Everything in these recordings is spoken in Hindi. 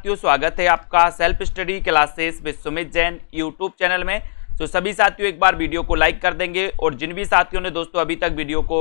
साथियों, स्वागत है आपका self study classes with Sumit Jain YouTube channel में। तो सभी साथियों, एक बार वीडियो को लाइक कर देंगे और जिन भी साथियों ने दोस्तों अभी तक वीडियो को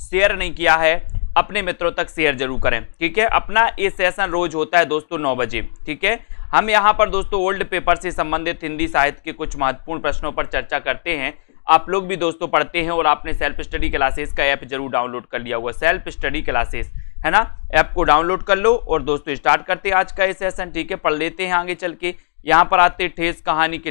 शेयर नहीं किया है, अपने मित्रों तक शेयर ज़रूर करें, ठीक है? अपना ये सेशन रोज होता है दोस्तों नौ बजे, ठीक है? हम यहाँ पर दोस्तों ओल्ड पेपर से संबंधित हिंदी साहित्य के कुछ महत्वपूर्ण प्रश्नों पर चर्चा करते हैं। आप लोग भी दोस्तों पढ़ते हैं और आपने सेल्फ स्टडी क्लासेस का ऐप ज़रूर डाउनलोड कर लिया हुआ सेल्फ स्टडी क्लासेस। है ना? ऐप को डाउनलोड कर लो और दोस्तों स्टार्ट करते हैं आज का ये सेशन ठीक है? पढ़ लेते हैं आगे चल के। यहाँ पर आते ठेस कहानी के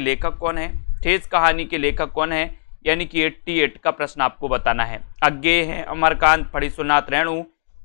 लेखक कौन है? ठेस कहानी के लेखक कौन है? यानी कि 88 का प्रश्न आपको बताना है। अज्ञे है अमरकांत, फड़ीसुनाथ रेणु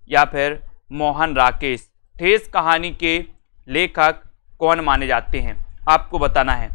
या फिर मोहन राकेश। ठेस कहानी के लेखक कौन माने जाते हैं? आपको बताना है।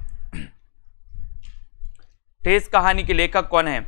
ठेस कहानी के लेखक कौन है?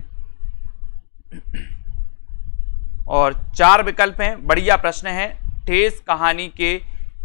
और चार विकल्प हैं, बढ़िया प्रश्न है। ठेस कहानी के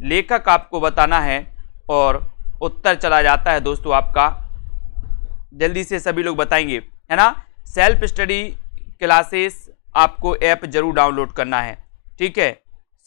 लेखक आपको बताना है और उत्तर चला जाता है दोस्तों आपका। जल्दी से सभी लोग बताएँगे, है ना? सेल्फ स्टडी क्लासेस आपको ऐप ज़रूर डाउनलोड करना है, ठीक है?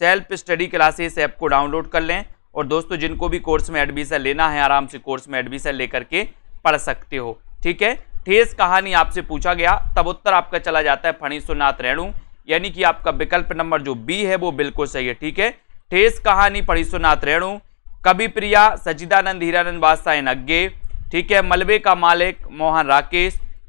सेल्फ स्टडी क्लासेस ऐप को डाउनलोड कर लें और दोस्तों जिनको भी कोर्स में एडमिशन लेना है, आराम से कोर्स में एडमिशन लेकर के पढ़ सकते हो, ठीक है? ठेस कहानी आपसे पूछा गया, तब उत्तर आपका चला जाता है फणीसुनाथ रेणु। यानी कि आपका विकल्प नंबर जो बी है वो बिल्कुल सही है, ठीक है? ठेस कहानी पढ़ीसुनाथ रेणु कवि प्रिया, सचिदानंद हीरानंद बादशाह नग्गे, ठीक है? मलबे का मालिक मोहन राकेश,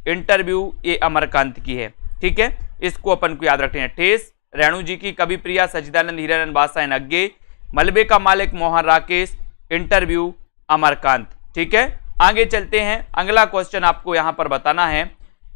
इंटरव्यू ये अमरकांत की है, ठीक है? इसको अपन को याद रखते हैं, ठेस, रेणु जी की कवि प्रिया, सचिदानंद हीरानंद बादशाह नग्गे, मलबे का मालिक मोहन राकेश, इंटरव्यू अमरकांत, ठीक है? आगे चलते हैं, अगला क्वेश्चन आपको यहाँ पर बताना है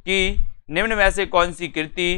कि निम्न में से कौन सी कृति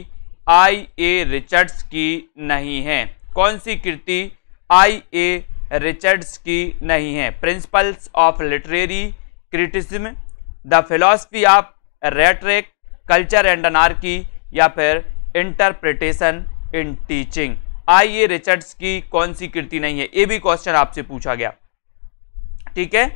आई ए रिचर्ड्स की नहीं है। कौन सी कृति आई ए रिचर्ड्स की नहीं है? Principles of literary criticism the philosophy of rhetoric culture and anarchy या फिर interpretation in teaching I A Richards की कौन सी कृति नहीं है? ये भी क्वेश्चन आपसे पूछा गया। ठीक है?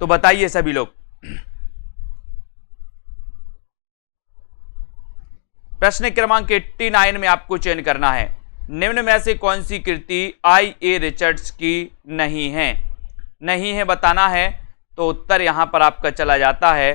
तो बताइए सभी लोग। प्रश्न क्रमांक 89 में आपको चयन करना है। निम्न में से कौन सी कृति आई ए रिचर्ड्स की नहीं है? नहीं है बताना है तो उत्तर यहाँ पर आपका चला जाता है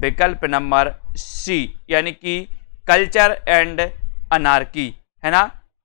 विकल्प नंबर सी, यानी कि कल्चर एंड अनारकी, है ना?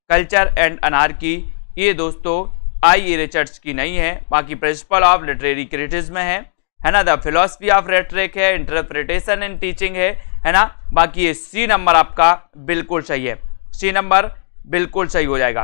कल्चर एंड अनारकी, ये दोस्तों आई ए रिचर्ड्स की नहीं है, बाकी प्रिंसिपल ऑफ़ लिटरेरी क्रिटिज्म है है ना? द फिलोसफी ऑफ़ रेटरिक है, इंटरप्रिटेशन एंड टीचिंग है है ना? बाकी ये सी नंबर आपका बिल्कुल सही है। सी नंबर बिल्कुल सही हो जाएगा।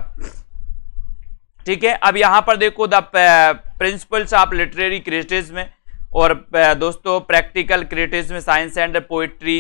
ठीक है? अब यहाँ पर देखो the principles of literary creative में और दोस्तों प्रैक्टिकल क्रिएटिव में साइंस एंड पोइट्री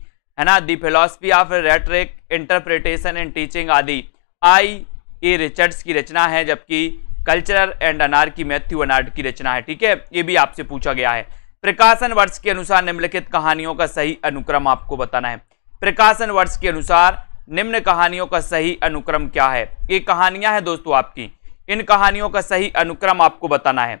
है ना? The philosophy of rhetoric interpretation and teaching आदि। आई ए रिचर्ड्स की रचना है, जबकि कल्चरल एंड अनार की मैथ्यू अनार्ड की रचना है। ठीक है? ये भी आपसे पूछा गया है। प्रकाशन वर्ष के अनुसार निम्नलिखित कहानियों का सही अनुक्रम आपको बताना है। प्रकाशन वर्ष के अनुसार निम्न कहानियों का सही अनुक्रम क्या है? ये कहानियाँ हैं दोस्तों आपकी। इन कहानियों का सही अनुक्रम आपको बताना है।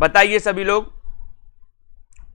बताइए सभी लोग,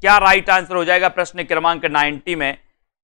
क्या राइट आंसर हो जाएगा प्रश्न क्रमांक 90 में?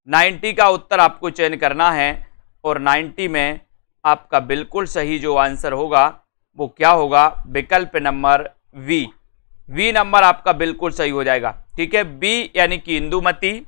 90 का उत्तर आपको चयन करना है और 90 में आपका बिल्कुल सही जो आंसर होगा, वो क्या होगा? विकल्प नंबर वी वी नंबर आपका बिल्कुल सही हो जाएगा। ठीक है? बी यानी कि इंदुमती,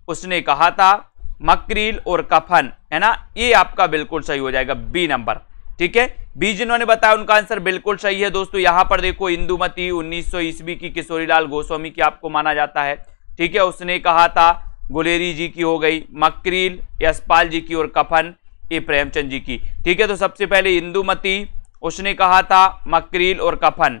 उसने कहा था मकरील और कफन, है ना? ये आपका बिल्कुल सही हो जाएगा बी नंबर, ठीक है? बी जिन्होंने बताया उनका आंसर बिल्कुल सही है दोस्तों। यहाँ पर देखो, इंदुमती 1900 ईस्वी की किशोरीलाल गोस्वामी की आपको माना जाता है, ठीक है? उसने कहा था गुलेरी जी की हो गई, मकरील, यशपाल जी की और कफन, ये प्रेमचंद जी की, ठीक है? तो सबसे पहले इंदुमती, उसने कहा था मकरील और कफन,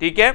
ठीक है?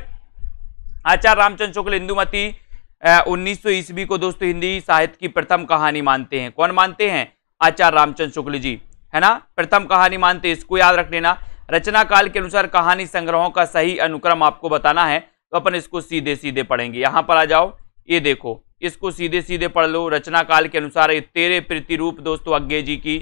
आचार्य रामचंद्र शुक्ल, इंदुमती उन्नीस सौ ईस्वी को दोस्तों हिंदी साहित्य की प्रथम कहानी मानते हैं। कौन मानते हैं? आचार्य रामचंद्र शुक्ल जी। है ना? प्रथम कहानी मानते हैं, इसको याद रख लेना। रचना काल के अनुसार कहानी संग्रहों का सही अनुक्रम आपको बताना है तो अपन इसको सीधे सीधे पढ़ेंगे। यहाँ पर आ जाओ, ये देखो, इसको सीधे सीधे पढ़ लो। रचना काल के अनुसार ये तेरे प्रतिरूप दोस्तों अज्ञे जी की,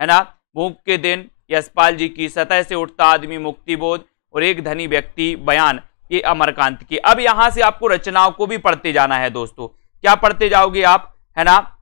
है ना? भूख के दिन यशपाल जी की सतह से उठता आदमी मुक्तिबोध और एक धनी व्यक्ति बयान। ये अमरकांत की। अब यहाँ से आपको रचनाओं को भी पढ़ते जाना है दोस्तों। क्या पढ़ते जाओगे आप? है ना?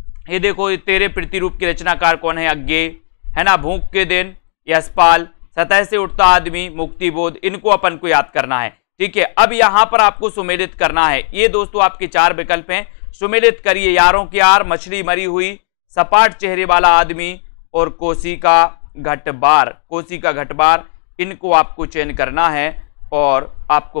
ये देखो तेरे प्रतिरूप के रचनाकार कौन है? अज्ञे। है ना? भूख के दिन, यशपाल, सतह से उठता आदमी, मुक्तिबोध, इनको अपन को याद करना है। ठीक है, अब यहाँ पर आपको सुमेलित करना है। ये दोस्तों आपके चार विकल्प हैं। सुमेलित करिए यारों की यार मछली मरी हुई, सपाट चेहरे वाला आदमी और कोसी का घटबार। कोसी का घटबार, इनको आपको चयन करना है। और आपको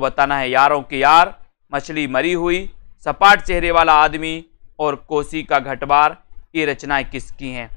बताना है यारों के यार, मछली मरी हुई, सपाट चेहरे वाला आदमी और कोसी का घटबार ये रचनाएँ किसकी हैं?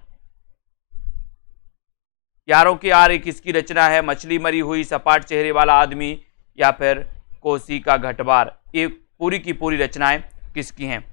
यारों की यार किसकी रचना है? मछली मरी हुई, सपाट चेहरे वाला आदमी या फिर कोसी का घटबार ये पूरी की पूरी रचनाएँ किसकी हैं?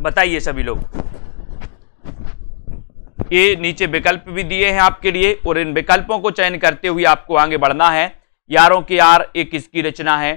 बताइए सभी लोग। ये नीचे विकल्प भी दिए हैं आपके लिए और इन विकल्पों को चयन करते हुए आपको आगे बढ़ना है। यारों की यार एक किसकी रचना है?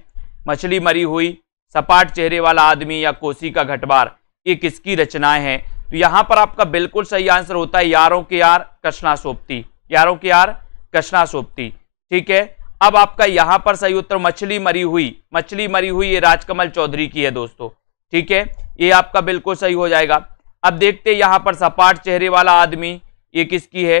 मछली मरी हुई, सपाट चेहरे वाला आदमी या कोसी का घटबार ये किसकी रचनाएँ हैं? तो यहाँ पर आपका बिल्कुल सही आंसर होता है यारों के यार कृष्णा सोपती। यारों के यार कृष्णा सोपती। ठीक है? अब आपका यहाँ पर सही उत्तर मछली मरी हुई। मछली मरी हुई ये राजकमल चौधरी की है दोस्तों। ठीक है? ये आपका बिल्कुल सही हो जाएगा। अब देखते यहाँ पर सपाट चेहरे वाला आदमी ये किसकी है?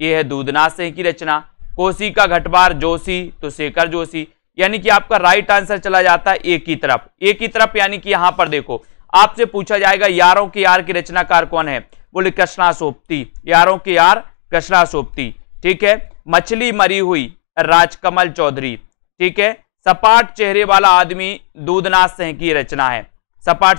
ये है दूधनाथ सिंह की रचना। कोसी का घटबार जोशी तो शेखर जोशी, यानी कि आपका राइट आंसर चला जाता है एक की तरफ़। एक की तरफ़ यानी कि यहाँ पर देखो, आपसे पूछा जाएगा, यारों की यार की रचनाकार कौन है? बोले, कृष्णा सोपती। यारों की यार, कृष्णा सोपती। ठीक है? मछली मरी हुई, राजकमल चौधरी। ठीक है? सपाट चेहरे वाला आदमी दूधनाथ सिंह की रचना है। सपाट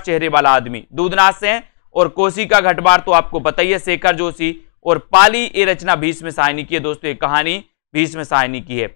चेहरे वाला आदमी दूधनाथ सिंह और कोसी का घटबार तो आपको बताइए शेखर जोशी। और पाली, ये रचना भीष्म साहिनी की है, दोस्तों, ये कहानी। भीष्म साहिनी की है।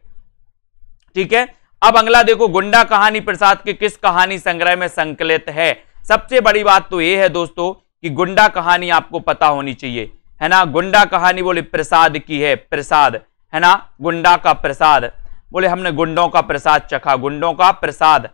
ठीक है? अब अगला देखो, गुंडा कहानी प्रसाद के किस कहानी संग्रह में संकलित है? सबसे बड़ी बात तो ये है दोस्तों कि गुंडा कहानी आपको पता होनी चाहिए। है ना? गुंडा कहानी बोले प्रसाद की है, प्रसाद। है ना? गुंडा का प्रसाद। बोले हमने गुंडों का प्रसाद चखा, गुंडों का प्रसाद।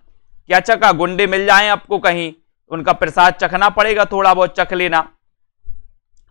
क्या चखा? गुंडे मिल जाए आपको कहीं? उनका प्रसाद चखना पड़ेगा थोड़ा बहुत, चख लेना।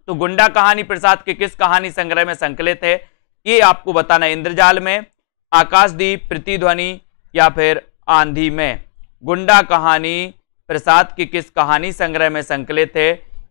तो गुंडा कहानी प्रसाद के किस कहानी संग्रह में संकलित है? ये आपको बताना इंद्रजाल में, आकाशदीप, प्रतिध्वनि या फिर आंधी में। गुंडा कहानी, प्रसाद की किस कहानी संग्रह में संकलित है,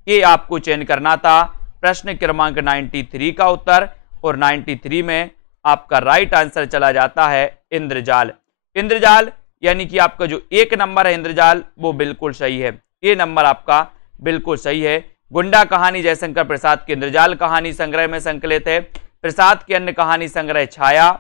ये आपको चयन करना था। प्रश्न क्रमांक 93 का उत्तर और 93 में आपका राइट आंसर चला जाता है इंद्रजाल। इंद्रजाल, यानी कि आपका जो एक नंबर है इंद्रजाल, वो बिल्कुल सही है। ये नंबर आपका बिल्कुल सही है। गुंडा कहानी जयशंकर प्रसाद के इंद्रजाल कहानी संग्रह में संकलित है। प्रसाद की अन्य कहानी संग्रह छाया,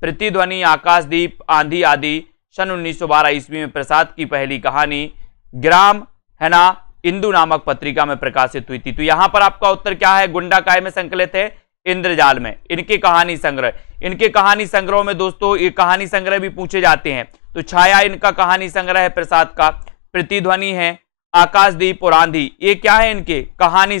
प्रतिध्वनि, आकाशदीप, आंधी आदि। सन 1912 ईस्वी में प्रसाद की पहली कहानी, ग्राम, है ना, इंदु नामक पत्रिका में प्रकाशित हुई थी। तो यहाँ पर आपका उत्तर क्या है? गुंडाकाय में संकलित है? इंद्रजाल में। इनके कहानी संग्रह। इनके कहानी संग्रह में दोस्तों, ये कहानी संग्रह भी पूछे जाते हैं। तो छाया इनका कहानी संग्रह है प्रसाद का। प्रतिध्वनि है, आकाशदीप और आंधी। ये क्या है इनके? कहानी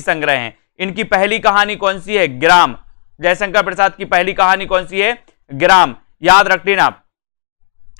संग्रह है। इनकी पहली कहानी कौन सी है? ग्राम। जयशंकर प्रसाद की पहली कहानी कौन सी है? ग्राम। याद रख लेना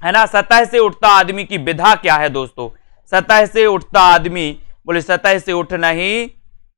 है ना? सतह से उठता आदमी की विधा क्या है दोस्तों? सतह से उठता आदमी, बोले सतह से उठ नहीं,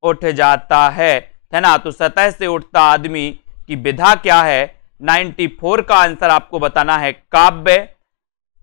उठ जाता है। है ना? तो सतह से उठता आदमी की विधा क्या है? 94 का आंसर आपको बताना है। काव्य,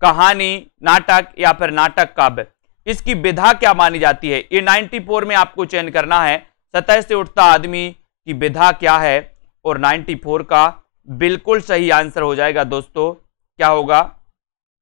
कहानी, नाटक या फिर नाटक काव्य। इसकी विधा क्या मानी जाती है? ये 94 में आपको चयन करना है। सतह से उठता आदमी की विधा क्या है? और 94 का बिल्कुल सही आंसर हो जाएगा दोस्तों। क्या होगा?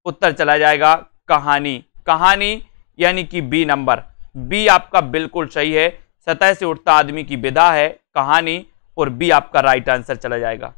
उत्तर चला जाएगा कहानी। कहानी यानी कि बी नंबर बी आपका बिल्कुल सही है। सतह से उठता आदमी की विदा है, कहानी, और बी आपका राइट आंसर चला जाएगा।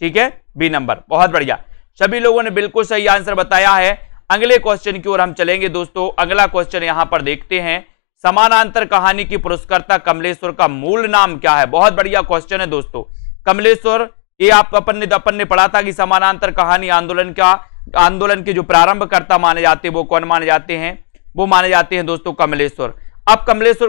ठीक है? बी नंबर बहुत बढ़िया। सभी लोगों ने बिल्कुल सही आंसर बताया है। अगले क्वेश्चन की ओर हम चलेंगे दोस्तों। अगला क्वेश्चन यहाँ पर देखते हैं। समानांतर कहानी की पुरस्कर्ता कमलेश्वर का मूल नाम क्या है? बहुत बढ़िया क्वेश्चन है दोस्तों। कमलेश्वर, ये आप अपन ने अपन ने पढ़ा था कि समानांतर कहानी आंदोलन का आंदोलन के जो प्रारंभकर्ता माने जाते हैं, वो कौन माने जाते हैं? वो माने जाते हैं दोस्तों कमलेश्वर। अब कमलेश्वर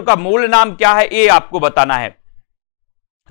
का मूल नाम क्या है, ये आपको बताना है।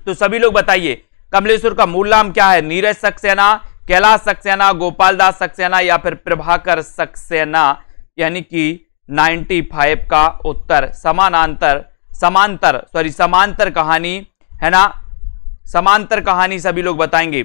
तो सभी लोग बताइए, कमलेश्वर का मूल नाम क्या है? नीरज सक्सेना, कैलाश सक्सेना गोपाल दास सक्सेना या फिर प्रभाकर सक्सेना? यानी कि 95 का उत्तर। समानांतर, समांतर सॉरी समांतर कहानी, है ना? समांतर कहानी सभी लोग बताएँगे।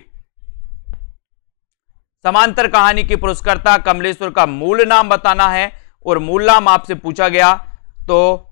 समांतर कहानी की पुरस्कर्ता कमलेश्वर का मूल नाम बताना है और मूल नाम आपसे पूछा गया। तो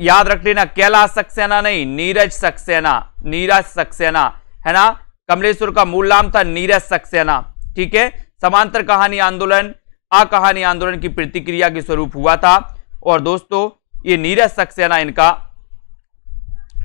याद रख लेना, कैलाश सक्सेना नहीं, नीरज सक्सेना नीरज सक्सेना, है ना? कमलेश्वर का मूल नाम था नीरज सक्सेना, ठीक है? समांतर कहानी आंदोलन कहानी आंदोलन की प्रतिक्रिया के स्वरूप हुआ था। और दोस्तों, ये नीरज सक्सेना इनका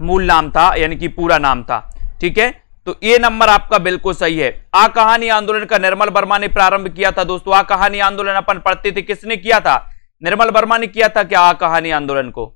मूल नाम था, यानी कि पूरा नाम था। ठीक है? तो ये नंबर आपका बिल्कुल सही है। आ कहानी आंदोलन का निर्मल वर्मा ने प्रारंभ किया था, दोस्तों। आ कहानी आंदोलन अपन पढ़ते थे, किसने किया था? निर्मल वर्मा ने किया था क्या आ कहानी आंदोलन को?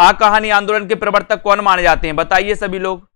आ कहानी आंदोलन के प्रवर्तक कौन माने जाते हैं? बताइए सभी लोग।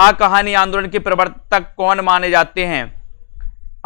आ कहानी आंदोलन के प्रवर्तक कौन माने जाते हैं?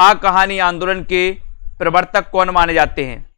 आ कहानी आंदोलन के प्रवर्तक कौन माने जाते हैं?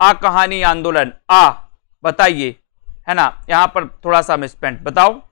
आ कहानी आंदोलन। आ, बताइए। है ना? यहाँ पर थोड़ा सा मिसपेंट बताओ।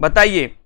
बताइए।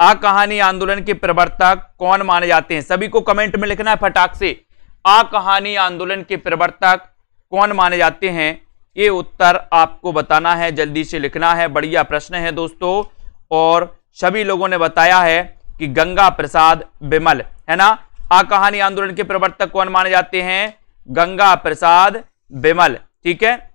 आ कहानी आंदोलन के प्रवर्तक कौन माने जाते हैं? सभी को कमेंट में लिखना है फटाक से। आ कहानी आंदोलन के प्रवर्तक कौन माने जाते हैं? ये उत्तर आपको बताना है, जल्दी से लिखना है। बढ़िया प्रश्न है दोस्तों। और सभी लोगों ने बताया है कि गंगा प्रसाद बिमल है ना? आ कहानी आंदोलन के प्रवर्तक कौन माने जाते हैं? गंगा प्रसाद बिमल ठीक है?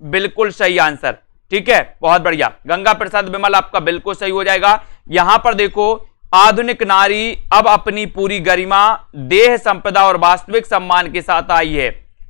बिल्कुल सही आंसर, ठीक है? बहुत बढ़िया। गंगा प्रसाद बिमल आपका बिल्कुल सही हो जाएगा। यहाँ पर देखो, आधुनिक नारी अब अपनी पूरी गरिमा, देह संपदा और वास्तविक सम्मान के साथ आई है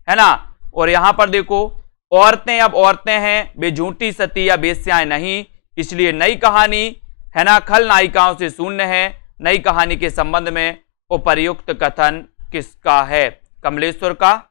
है ना? और यहाँ पर देखो, औरतें अब औरतें हैं, वे झूठी सती या बेस्याएँ नहीं, इसलिए नई कहानी है ना खल नायिकाओं से शून्य है। नई कहानी के संबंध में उपर्युक्त कथन किसका है? कमलेश्वर का,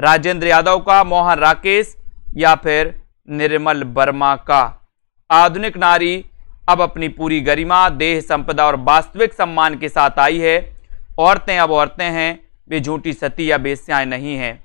राजेंद्र यादव का, मोहन राकेश या फिर निर्मल वर्मा का? आधुनिक नारी अब अपनी पूरी गरिमा, देह, संपदा और वास्तविक सम्मान के साथ आई है। औरतें अब औरतें हैं, वे झूठी सती या बेस्याएँ नहीं हैं।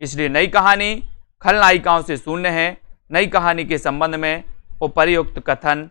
इसलिए नई कहानी खलनायिकाओं से शून्य है। नई कहानी के संबंध में उपर्युक्त कथन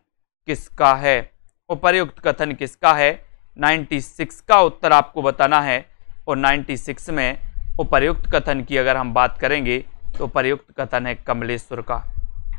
किसका है? उपर्युक्त कथन किसका है? 96 का उत्तर आपको बताना है। और 96 में उपर्युक्त कथन की अगर हम बात करेंगे तो उपर्युक्त कथन है कमलेश्वर का।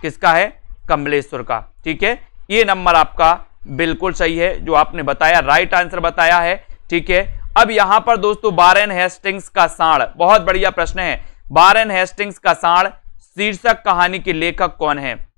किसका है? कमलेश्वर का। ठीक है? ये नंबर आपका बिल्कुल सही है, जो आपने बताया राइट आंसर बताया है। ठीक है? अब यहाँ पर दोस्तों बारेन हेस्टिंग्स का साण बहुत बढ़िया प्रश्न है। बारेन हेस्टिंग्स का साण शीर्षक कहानी के लेखक कौन है?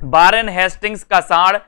बारेन हेस्टिंग्स का साण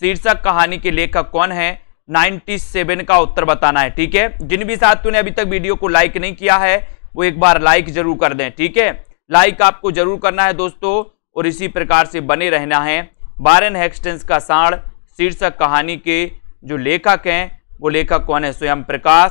शीर्षक कहानी के लेखक कौन है? 97 का उत्तर बताना है, ठीक है? जिन भी साथियों ने अभी तक वीडियो को लाइक नहीं किया है, वो एक बार लाइक ज़रूर कर दें, ठीक है? लाइक आपको ज़रूर करना है दोस्तों, और इसी प्रकार से बने रहना है बारन हेक्सटेंस का साण शीर्षक कहानी के जो लेखक हैं, वो लेखक कौन है? स्वयं प्रकाश,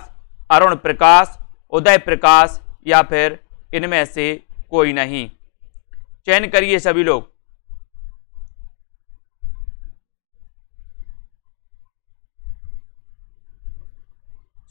अरुण प्रकाश, उदय प्रकाश, या फिर इनमें से कोई नहीं। चयन करिए सभी लोग।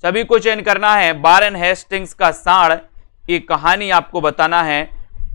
सभी को चयन करना है। बारन हेस्टिंग्स का साण ये कहानी आपको बताना है।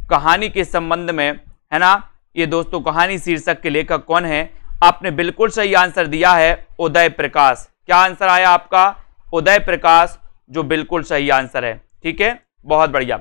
कहानी के संबंध में, है ना? ये दोस्तों, कहानी शीर्षक के लेखक कौन है? आपने बिल्कुल सही आंसर दिया है, उदय प्रकाश। क्या आंसर आया आपका? उदय प्रकाश, जो बिल्कुल सही आंसर है। ठीक है? बहुत बढ़िया।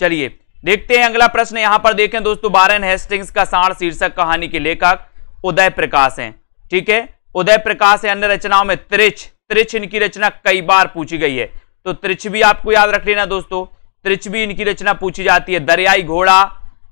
चलिए, देखते हैं अगला प्रश्न यहाँ पर देखें दोस्तों। बारन हेस्टिंग्स का साण शीर्षक कहानी के लेखक उदय प्रकाश हैं। ठीक है? उदय प्रकाश या अन्य रचनाओं में त्रिच त्रिच इनकी रचना कई बार पूछी गई है। तो त्रिच भी आपको याद रख लेना दोस्तों। त्रिच भी इनकी रचना पूछी जाती है। दरियाई घोड़ा,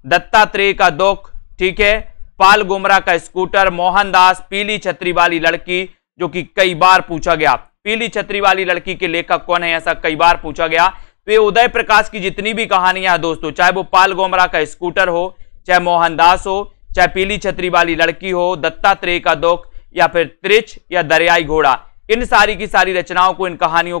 दत्तात्रेय का दुख, ठीक है? पाल गुमरा का स्कूटर मोहनदास पीली छतरी वाली लड़की, जो कि कई बार पूछा गया। पीली छतरी वाली लड़की के लेखक कौन है, ऐसा कई बार पूछा गया। तो ये उदय प्रकाश की जितनी भी कहानियाँ हैं दोस्तों, चाहे वो पाल गोमरा का स्कूटर हो, चाहे मोहनदास हो, चाहे पीली छतरी वाली लड़की हो, दत्तात्रेय का दुख या फिर त्रिच या दरियाई घोड़ा, इन सारी की सारी रचनाओं को, इन कहानियों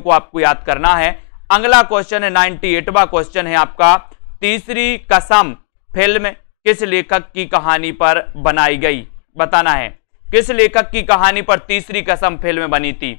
को आपको याद करना है। अगला क्वेश्चन है नाइनटी एटवा क्वेश्चन है आपका, तीसरी कसम फ़िल्म किस लेखक की कहानी पर बनाई गई? बताना है। किस लेखक की कहानी पर तीसरी कसम फ़िल्म बनी थी?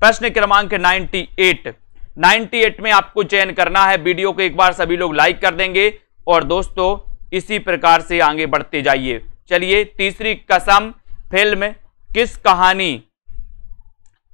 प्रश्न क्रमांक 98 98 में आपको चयन करना है। वीडियो को एक बार सभी लोग लाइक कर देंगे और दोस्तों, इसी प्रकार से आगे बढ़ते जाइए। चलिए, तीसरी कसम फ़िल्म किस कहानी?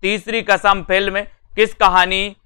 तीसरी कसम फ़िल्म किस कहानी?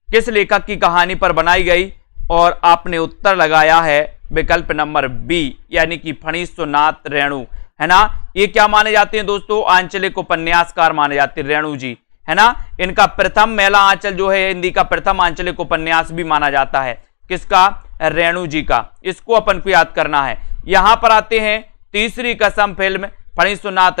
किस लेखक की कहानी पर बनाई गई? और आपने उत्तर लगाया है विकल्प नंबर बी, यानी कि फणीश्वरनाथ रेणु। है ना? ये क्या माने जाते हैं दोस्तों? आंचलिक उपन्यासकार माने जाते हैं रेणु जी। है ना? इनका प्रथम मेला आंचल जो है, हिंदी का प्रथम आंचलिक उपन्यास भी माना जाता है। किसका? रेणु जी का। इसको अपन को याद करना है। यहाँ पर आते हैं तीसरी कसम फ़िल्म फणीसुनाथ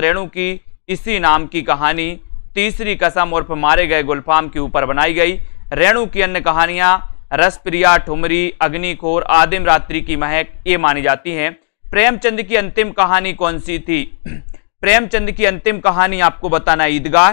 रेणु की इसी नाम की कहानी तीसरी कसम उर्फ़ मारे गए गुलफाम के ऊपर बनाई गई। रेणु की अन्य कहानियाँ रसप्रिया, ठुमरी, अग्निखोर, आदिम रात्रि की महक, ये मानी जाती हैं। प्रेमचंद की अंतिम कहानी कौन सी थी? प्रेमचंद की अंतिम कहानी आपको बताना ईदगाह,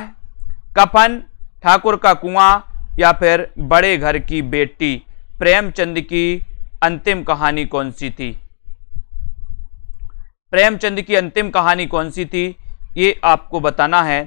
कफन, ठाकुर का कुआँ या फिर बड़े घर की बेटी। प्रेमचंद की अंतिम कहानी कौन सी थी? प्रेमचंद की अंतिम कहानी कौन सी थी? ये आपको बताना है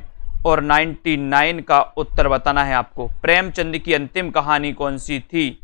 और 99 का उत्तर बताना है आपको। प्रेमचंद की अंतिम कहानी कौन सी थी?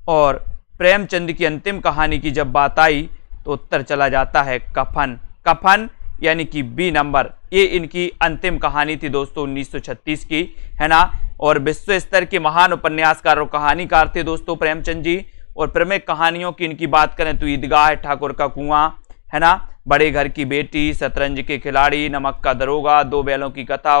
और प्रेमचंद की अंतिम कहानी की जब बात आई तो उत्तर चला जाता है कफन। कफन यानी कि बी नंबर। ये इनकी अंतिम कहानी थी दोस्तों 1936 की, है ना? और विश्व स्तर के महान उपन्यासकार और कहानीकार थे दोस्तों प्रेमचंद जी। और प्रमुख कहानियों की इनकी बात करें तो ईदगाह ठाकुर का कुआँ, है ना? बड़े घर की बेटी, शतरंज के खिलाड़ी, नमक का दरोगा, दो बैलों की कथा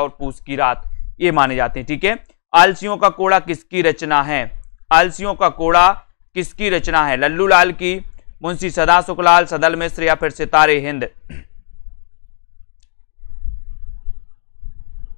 और पूस की रात, ये माने जाते हैं ठीक है? आलसियों का कोड़ा किसकी रचना है? आलसियों का कोड़ा किसकी रचना है? लल्लू लाल की, मुंशी सदा सुखलाल, सदल मिश्र या फिर सितारे हिंद?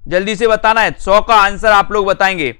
जल्दी से बताना है, सौ का आंसर आप लोग बताएँगे।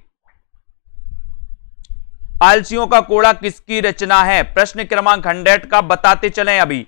आलसियों का कोड़ा किसकी रचना है? प्रश्न क्रमांक हंड्रेड का बताते चलें अभी।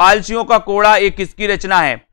आलसियों का कोड़ा एक किसकी रचना है?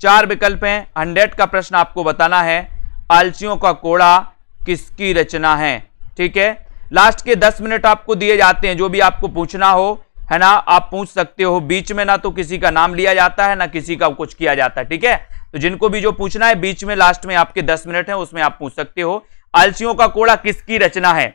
चार विकल्प हैं, हंड्रेड का प्रश्न आपको बताना है। आलसियों का कोड़ा किसकी रचना है? ठीक है? लास्ट के दस मिनट आपको दिए जाते हैं, जो भी आपको पूछना हो, है ना? आप पूछ सकते हो, बीच में ना तो किसी का नाम लिया जाता है, ना किसी का कुछ किया जाता है, ठीक है? तो जिनको भी जो पूछना है, बीच में, लास्ट में आपके दस मिनट है, उसमें आप पूछ सकते हो। आलसियों का कोड़ा किसकी रचना है?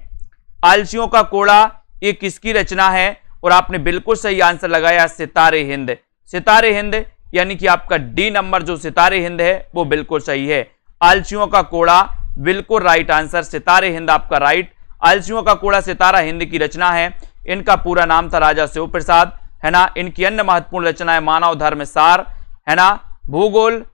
आलसियों का कोड़ा, ये किसकी रचना है? और आपने बिल्कुल सही आंसर लगाया, सितारे हिंद। सितारे हिंद, यानी कि आपका डी नंबर जो सितारे हिंद है, वो बिल्कुल सही है। आलसियों का कोड़ा, बिल्कुल राइट आंसर, सितारे हिंद आपका राइट। आलसियों का कोड़ा सितारा हिंद की रचना है। इनका पूरा नाम था राजा शिव प्रसाद है ना? इनकी अन्य महत्वपूर्ण रचनाएँ मानव धर्म सार, है ना? भूगोल,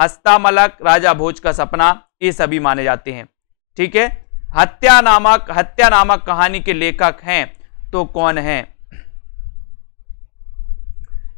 हस्तामलक, राजा भोज का सपना, ये सभी माने जाते हैं। ठीक है? हत्या नामक हत्या नामक कहानी के लेखक हैं तो कौन है?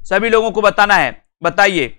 सभी लोगों को बताना है, बताइए।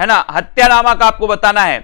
है ना? हत्या नामक आपको बताना है।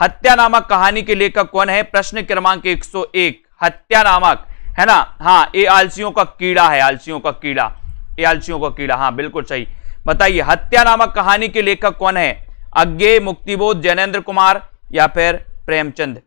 हत्या नामक कहानी के लेखक कौन है? प्रश्न क्रमांक 101 हत्या नामक, है ना? हाँ ये आलसियों का कीड़ा है, आलसियों का कीड़ा ये आलसियों का कीड़ा हाँ बिल्कुल सही। बताइए हत्या नामक कहानी के लेखक कौन है? अज्ञे मुक्तिबोध जैनेन्द्र कुमार या फिर प्रेमचंद?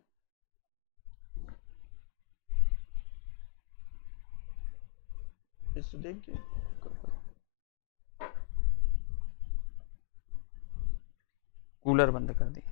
कूलर बंद कर दिए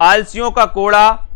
आलसियों का कोड़ा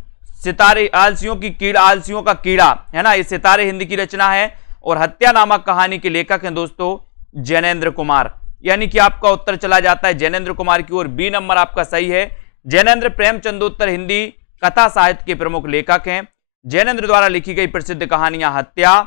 सितारे आलसियों की कीड़ा आलसियों का कीड़ा है ना? ये सितारे हिंदी की रचना है और हत्या नामक कहानी के लेखक हैं दोस्तों जैनेन्द्र कुमार। यानी कि आपका उत्तर चला जाता है जैनेन्द्र कुमार की ओर बी नंबर आपका सही है। जैनेन्द्र प्रेमचंदोत्तर हिंदी कथा साहित्य के प्रमुख लेखक हैं। जैनेन्द्र द्वारा लिखी गई प्रसिद्ध कहानियाँ हत्या,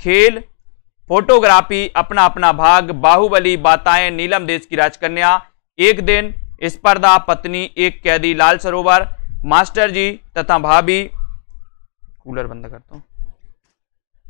खेल, फोटोग्राफी, अपना अपना भाग, बाहुबली, बाताएँ, नीलम देश की राजकन्या, एक दिन, स्पर्धा, पत्नी, एक कैदी, लाल सरोवर, मास्टर जी तथा भाभी। कूलर बंद करता हूँ।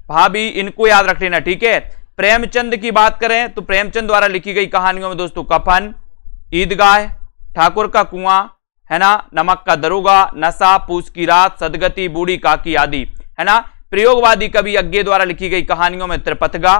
भाभी, इनको याद रख लेना, ठीक है? प्रेमचंद की बात करें तो प्रेमचंद द्वारा लिखी गई कहानियों में दोस्तों कफन, ईदगाह, ठाकुर का कुआँ, है ना, नमक का दरोगा, नशा, पूस की रात, सदगति, बूढ़ी, काकी आदि, है ना, प्रयोगवादी कवि अज्ञे द्वारा लिखी गई कहानियों में त्रिपथगा,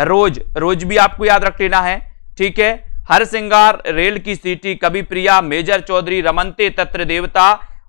रोज रोज भी आपको याद रख लेना है, ठीक है, हर सिंगार, रेल की सीटी, कवि प्रिया, मेजर चौधरी, रमनते तत्र देवता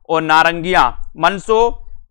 और नारंगिया, मनसो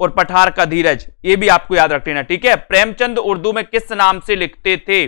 और पठार का धीरज, ये भी आपको याद रख लेना, ठीक है? प्रेमचंद उर्दू में किस नाम से लिखते थे?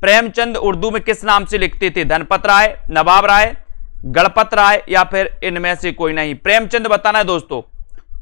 प्रेमचंद उर्दू में किस नाम से लिखते थे? धनपत राय, नवाब राय, गणपत राय या फिर इनमें से कोई नहीं? प्रेमचंद बताना है दोस्तों,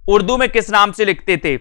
उर्दू में किस नाम से लिखते थे?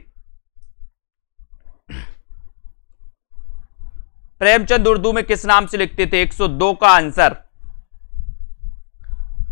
प्रेमचंद उर्दू में किस नाम से लिखते थे? 102 का आंसर।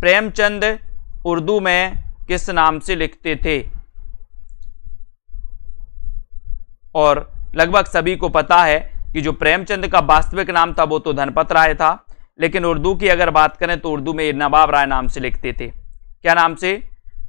प्रेमचंद उर्दू में किस नाम से लिखते थे? और लगभग सभी को पता है कि जो प्रेमचंद का वास्तविक नाम था वो तो धनपत राय था, लेकिन उर्दू की अगर बात करें तो उर्दू में नवाब राय नाम से लिखते थे। क्या नाम से?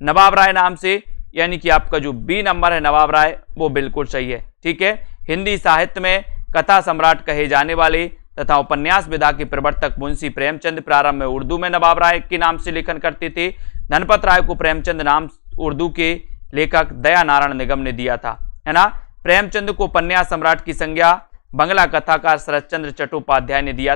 नवाब राय नाम से, यानी कि आपका जो बी नंबर है नवाब राय, वो बिल्कुल सही है। ठीक है? हिंदी साहित्य में कथा सम्राट कहे जाने वाले तथा उपन्यास विधा के प्रवर्तक मुंशी प्रेमचंद प्रारंभ में उर्दू में नवाब राय के नाम से लेखन करते थे। धनपत राय को प्रेमचंद नाम उर्दू के लेखक दया नारायण निगम ने दिया था, है ना? प्रेमचंद को पन्या सम्राट की संज्ञा बंगला कथाकार शरद चंद्र चट्टोपाध्याय ने दिया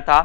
था।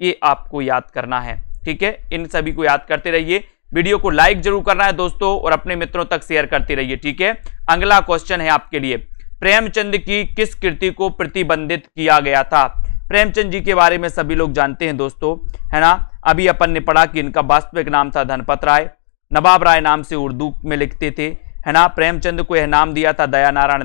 ये आपको याद करना है, ठीक है? इन सभी को याद करते रहिए। वीडियो को लाइक ज़रूर करना है दोस्तों और अपने मित्रों तक शेयर करते रहिए, ठीक है? अगला क्वेश्चन है आपके लिए। प्रेमचंद की किस कृति को प्रतिबंधित किया गया था? प्रेमचंद जी के बारे में सभी लोग जानते हैं दोस्तों, है ना? अभी अपन ने पढ़ा कि इनका वास्तविक नाम था धनपत राय। नवाब राय नाम से उर्दू में लिखते थे। है ना? प्रेमचंद को यह नाम दिया था दया नारायण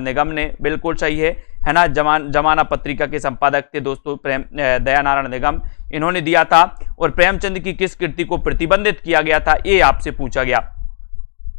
निगम ने। बिल्कुल सही है। है ना? जमान, जमाना पत्रिका के संपादक थे दोस्तों, प्रेम दया नारायण निगम। इन्होंने दिया था और प्रेमचंद की किस कृति को प्रतिबंधित किया गया था, ये आपसे पूछा गया।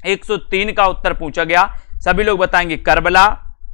103 का उत्तर पूछा गया। सभी लोग बताएँगे, करबला,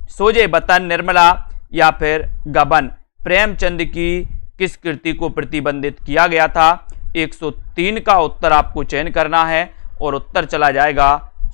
सोजे बतन, निर्मला या फिर गबन। प्रेमचंद की किस कृति को प्रतिबंधित किया गया था? 103 का उत्तर आपको चयन करना है। और उत्तर चला जाएगा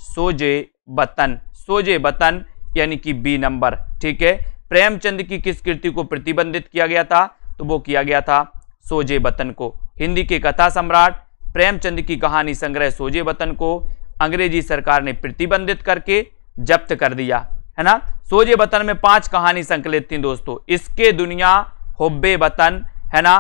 सोजे बतन। सोजे बतन यानी कि बी नंबर, ठीक है? प्रेमचंद की किस कृति को प्रतिबंधित किया गया था? तो वो किया गया था सोजे बतन को। हिंदी के कथा सम्राट, प्रेमचंद की कहानी संग्रह सोजे बतन को अंग्रेज़ी सरकार ने प्रतिबंधित करके जब्त कर दिया, है ना? सोजे बतन में पाँच कहानी संकलित थी दोस्तों। इसके दुनिया, होब्बे बतन, है ना?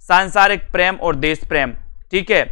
सांसारिक प्रेम और देश प्रेम, ठीक है?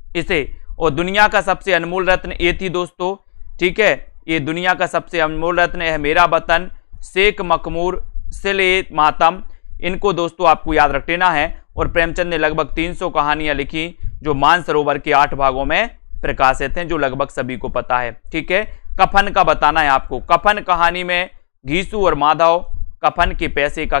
इसे और दुनिया का सबसे अनमोल रत्न ये थी दोस्तों, ठीक है? ये दुनिया का सबसे अनमोल रत्न है मेरा वतन, शेख मकमूर सिले मातम। इनको दोस्तों आपको याद रख लेना है। और प्रेमचंद ने लगभग 300 कहानियाँ लिखी, जो मानसरोवर के आठ भागों में प्रकाशित हैं, जो लगभग सभी को पता है, ठीक है? कफन का बताना है आपको। कफन कहानी में घीसू और माधव कफन के पैसे का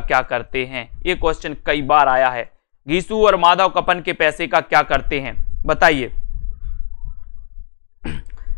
क्या करते हैं? ये क्वेश्चन कई बार आया है। घीसू और माधव कफन के पैसे का क्या करते हैं? बताइए।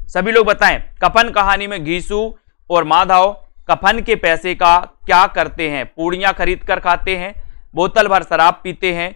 सभी लोग बताएँ, कफन कहानी में घीसू और माधव कफन के पैसे का क्या करते हैं? पूड़ियाँ खरीद कर खाते हैं, बोतल भर शराब पीते हैं,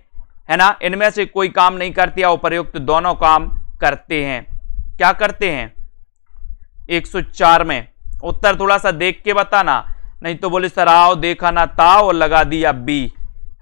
है ना? इनमें से कोई काम नहीं करते या उपयुक्त दोनों काम करते हैं। क्या करते हैं? 104 में। उत्तर थोड़ा सा देख के बताना, नहीं तो बोले सर आओ देखा ना ताओ और लगा दिया बी।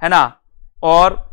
है ना? और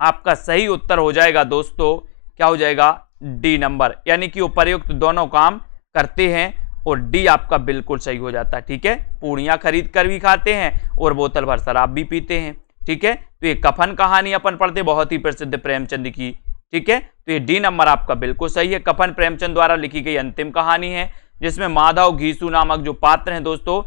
आपका सही उत्तर हो जाएगा, दोस्तों। क्या हो जाएगा? डी नंबर, यानी कि उपयुक्त दोनों काम करते हैं और डी आपका बिल्कुल सही हो जाता है, ठीक है? पूड़ियाँ खरीद कर भी खाते हैं और बोतल भर शराब भी पीते हैं, ठीक है? तो ये कफन कहानी अपन पढ़ते बहुत ही प्रसिद्ध प्रेमचंद की, ठीक है? तो ये डी नंबर आपका बिल्कुल सही है, कफन प्रेमचंद द्वारा लिखी गई अंतिम कहानी है, जिसमें माधव घीसू नामक जो पात्र हैं दोस्तों,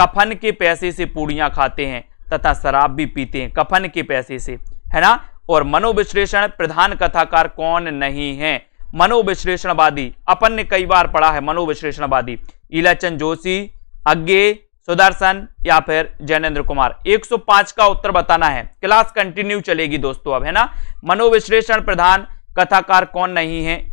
कफन के पैसे से पूड़ियाँ खाते हैं तथा शराब भी पीते हैं, कफन के पैसे से, है ना? और मनोविश्लेषण प्रधान कथाकार कौन नहीं है? मनोविश्लेषणवादी। अपन ने कई बार पढ़ा है मनोविश्लेषणवादी। इलाचंद जोशी अज्ञे सुदर्शन या फिर जैनेन्द्र कुमार। 105 का उत्तर बताना है। क्लास कंटिन्यू चलेगी दोस्तों अब, है ना? मनोविश्लेषण प्रधान कथाकार कौन नहीं है,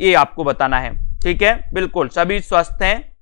ये आपको बताना है। ठीक है? बिल्कुल, सभी स्वस्थ हैं।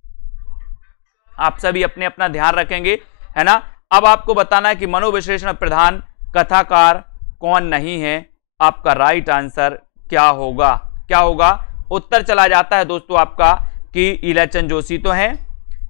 आप सभी अपने अपना ध्यान रखेंगे, है ना? अब आपको बताना है कि मनोविश्लेषण प्रधान कथाकार कौन नहीं है। आपका राइट आंसर क्या होगा? क्या होगा? उत्तर चला जाता है दोस्तों आपका कि इलाचंद जोशी तो हैं,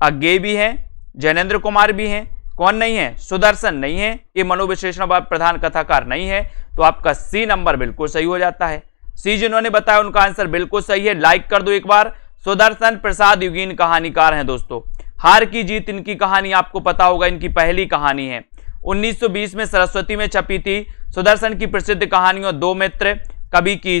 अज्ञे भी हैं जैनेन्द्र कुमार भी हैं। कौन नहीं है? सुदर्शन नहीं है। ये मनोविश्लेषण प्रधान कथाकार नहीं है तो आपका सी नंबर बिल्कुल सही हो जाता है। सी जिन्होंने बताया उनका आंसर बिल्कुल सही है। लाइक कर दो एक बार। सुदर्शन प्रसाद युगीन कहानीकार हैं दोस्तों। हार की जीत इनकी कहानी आपको पता होगा, इनकी पहली कहानी है। 1920 में सरस्वती में छपी थी। सुदर्शन की प्रसिद्ध कहानियों दो मित्र कवि की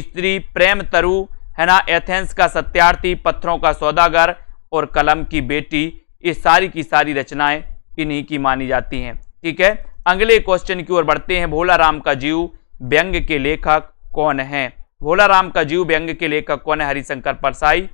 स्त्री प्रेम तरु, है ना, एथेंस का सत्यार्थी, पत्थरों का सौदागर और कलम की बेटी, ये सारी की सारी रचनाएँ इन्हीं की मानी जाती हैं। ठीक है? अगले क्वेश्चन की ओर बढ़ते हैं। भोला राम का जीव व्यंग के लेखक कौन है? भोला राम का जीव व्यंग के लेखक कौन है? हरिशंकर परसाई,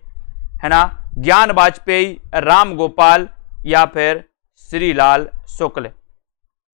है ना, ज्ञान वाजपेयी, राम गोपाल या फिर श्रीलाल शुक्ल।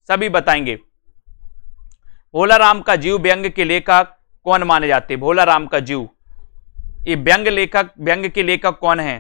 सभी बताएँगे। भोला राम का जीव व्यंग के लेखक कौन माने जाते? भोला राम का जीव। ये व्यंग लेखक, व्यंग के लेखक कौन है?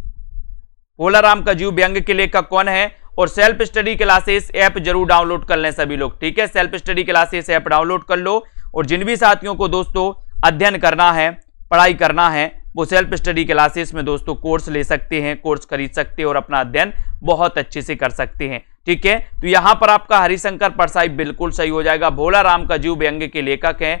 भोला राम का जीव व्यंग के लेखक कौन है? और सेल्फ स्टडी क्लासेस ऐप ज़रूर डाउनलोड कर लें सभी लोग, ठीक है? Self study classes app download कर लो। और जिन भी साथियों को दोस्तों अध्ययन करना है, पढ़ाई करना है, वो सेल्फ स्टडी क्लासेस में दोस्तों कोर्स ले सकते हैं, कोर्स खरीद सकते हैं और अपना अध्ययन बहुत अच्छे से कर सकते हैं। ठीक है? तो यहाँ पर आपका हरिशंकर परसाई बिल्कुल सही हो जाएगा। भोला राम का जीव व्यंग्य के लेखक हैं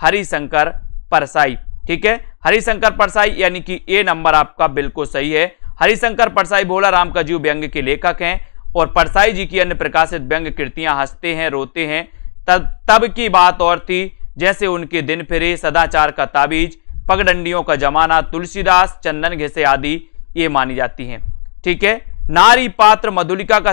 हरिशंकर परसाई, ठीक है? हरिशंकर परसाई यानी कि ए नंबर आपका बिल्कुल सही है। हरिशंकर परसाई भोला राम का जीव व्यंग्य के लेखक हैं और परसाई जी की अन्य प्रकाशित व्यंग्य कृतियाँ हँसते हैं, रोते हैं। तब तब की बात और थी, जैसे उनके दिन फिरे, सदाचार का ताबीज, पगडंडियों का जमाना, तुलसीदास, चंदन घिसे आदि ये मानी जाती हैं। ठीक है? नारी पात्र मधुलिका का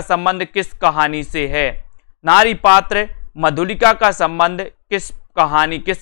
संबंध किस कहानी से है? नारी पात्र मधुलिका का संबंध किस कहानी, किस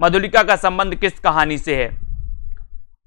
मधुलिका का संबंध किस कहानी से है?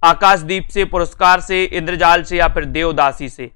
आकाशदीप से, पुरस्कार से, इंद्रजाल से या फिर देवदासी से?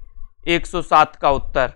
107 का उत्तर।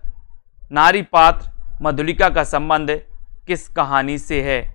नारी पात्र मधुलिका का संबंध किस कहानी से है?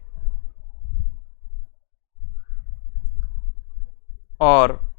और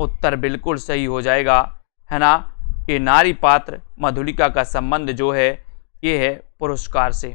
उत्तर बिल्कुल सही हो जाएगा। है ना? ये नारी पात्र मधुलिका का संबंध जो है, ये है पुरस्कार से।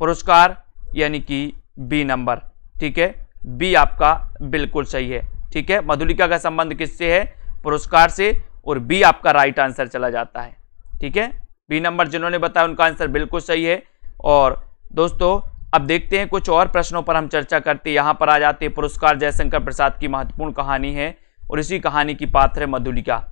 पुरस्कार यानी कि बी नंबर ठीक है? बी आपका बिल्कुल सही है, ठीक है? मधुलिका का संबंध किससे है? पुरस्कार से, और बी आपका राइट आंसर चला जाता है, ठीक है? बी नंबर जिन्होंने बताया, उनका आंसर बिल्कुल सही है। और दोस्तों, अब देखते हैं कुछ और प्रश्नों पर हम चर्चा करते यहाँ पर आ जाते हैं पुरस्कार जयशंकर प्रसाद की महत्वपूर्ण कहानी है। और इसी कहानी की पात्र है मधुलिका।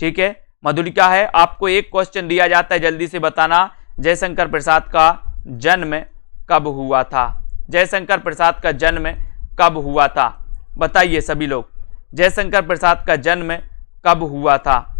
ठीक है? मधुलिका है, आपको एक क्वेश्चन दिया जाता है, जल्दी से बताना। जयशंकर प्रसाद का जन्म कब हुआ था? जयशंकर प्रसाद का जन्म कब हुआ था? बताइए सभी लोग। जयशंकर प्रसाद का जन्म कब हुआ था?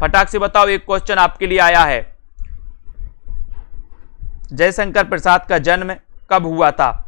फटाक से बताओ, एक क्वेश्चन आपके लिए आया है। जयशंकर प्रसाद का जन्म कब हुआ था?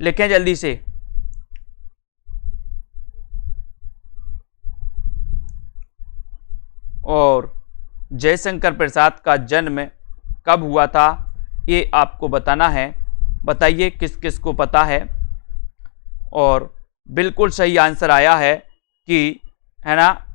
लिखें जल्दी से। और जयशंकर प्रसाद का जन्म कब हुआ था, ये आपको बताना है। बताइए किस किस को पता है। और बिल्कुल सही आंसर आया है कि, है ना,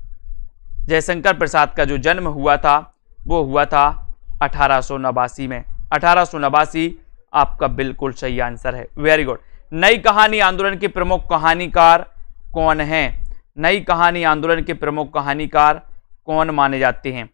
जयशंकर प्रसाद का जो जन्म हुआ था, वो हुआ था अठारह सौ नवासी में। अठारह सौ नवासी आपका बिल्कुल सही आंसर है। वेरी गुड नई कहानी आंदोलन के प्रमुख कहानीकार कौन हैं? नई कहानी आंदोलन के प्रमुख कहानीकार कौन माने जाते हैं?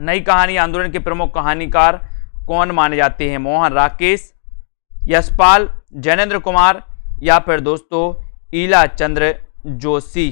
नई कहानी, आंदोलन के प्रमुख कहानीकार कौन माने जाते हैं? मोहन राकेश, यशपाल जैनेन्द्र कुमार या फिर दोस्तों, ईला चंद्र जोशी?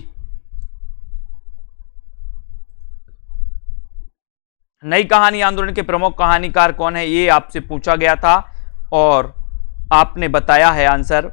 नई कहानी, आंदोलन के प्रमुख कहानीकार कौन है? ये आपसे पूछा गया था और आपने बताया है आंसर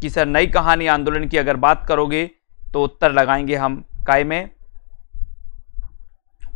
कि सर, नई कहानी, आंदोलन की अगर बात करोगे तो उत्तर लगाएँगे हम काय में?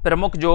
प्रमुख जो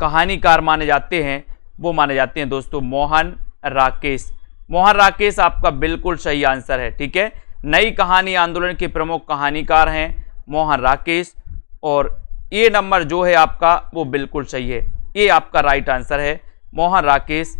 कहानीकार माने जाते हैं, वो माने जाते हैं दोस्तों मोहन राकेश। मोहन राकेश आपका बिल्कुल सही आंसर है, ठीक है? नई कहानी आंदोलन के प्रमुख कहानीकार हैं मोहन राकेश और ये नंबर जो है आपका, वो बिल्कुल सही है। ये आपका राइट आंसर है। मोहन राकेश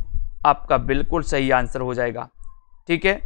आपका बिल्कुल सही आंसर हो जाएगा, ठीक है?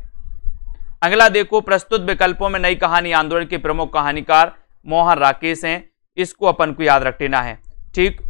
अगला देखो, प्रस्तुत विकल्पों में नई कहानी आंदोलन के प्रमुख कहानीकार मोहन राकेश हैं। इसको अपन को याद रख लेना है। ठीक।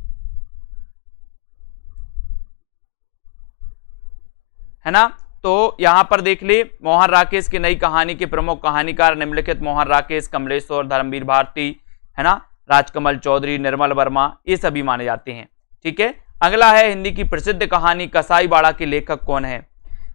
है ना? तो यहाँ पर देख ली, मोहन राकेश की नई कहानी के प्रमुख कहानीकार निम्नलिखित मोहन राकेश, कमलेश्वर, धर्मवीर भारती, है ना? राजकमल चौधरी, निर्मल वर्मा, ये सभी माने जाते हैं। ठीक है? अगला है हिंदी की प्रसिद्ध कहानी कसाई बाड़ा के लेखक कौन है?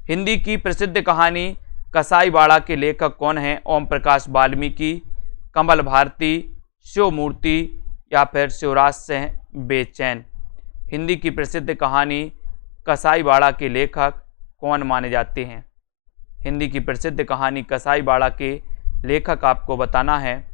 हिंदी की प्रसिद्ध कहानी कसाई बाड़ा के लेखक कौन है? ओम प्रकाश वाल्मीकि, कमल भारती, शिव मूर्ति या फिर शिवराज सिंह बेचैन। हिंदी की प्रसिद्ध कहानी कसाई बाड़ा के लेखक कौन माने जाते हैं? हिंदी की प्रसिद्ध कहानी कसाई बाड़ा के लेखक आपको बताना है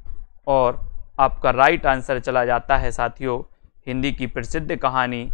और आपका राइट आंसर चला जाता है साथियों। हिंदी की प्रसिद्ध कहानी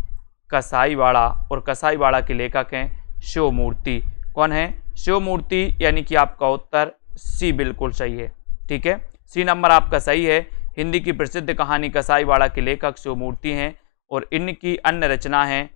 कसाईवाड़ा और कसाईवाड़ा के लेखक हैं शिव मूर्ति कौन है? शिव मूर्ति यानी कि आपका उत्तर सी बिल्कुल सही है। ठीक है? सी नंबर आपका सही है। हिंदी की प्रसिद्ध कहानी कसाईवाड़ा के लेखक शिव मूर्ति हैं और इनकी अन्य रचना है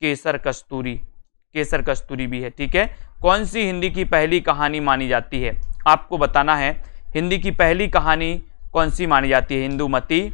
केसर कस्तूरी। केसर कस्तूरी भी है, ठीक है? कौन सी हिंदी की पहली कहानी मानी जाती है? आपको बताना है, हिंदी की पहली कहानी कौन सी मानी जाती है? हिंदूमती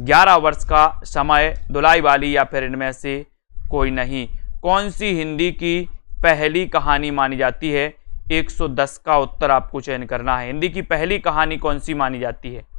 ग्यारह वर्ष का समय, दुलाई वाली या फिर इनमें से कोई नहीं। कौन सी हिंदी की पहली कहानी मानी जाती है? 110 का उत्तर आपको चयन करना है। हिंदी की पहली कहानी कौन सी मानी जाती है?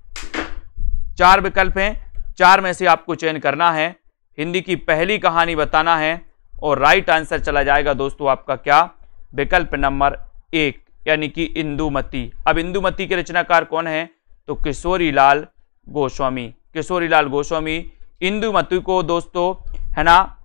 चार विकल्प हैं। चार में से आपको चयन करना है। हिंदी की पहली कहानी बताना है और राइट आंसर चला जाएगा दोस्तों आपका क्या? विकल्प नंबर एक, यानी कि इंदुमती। अब इंदुमती के रचनाकार कौन है? तो किशोरी लाल गोस्वामी। किशोरी लाल गोस्वामी, इंदुमती को दोस्तों, है ना?